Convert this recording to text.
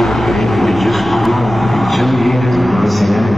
Your brain just go until it